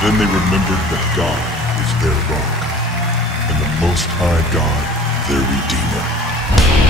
Then they remembered that God is their rock, and the Most High God their Redeemer.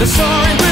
The sorry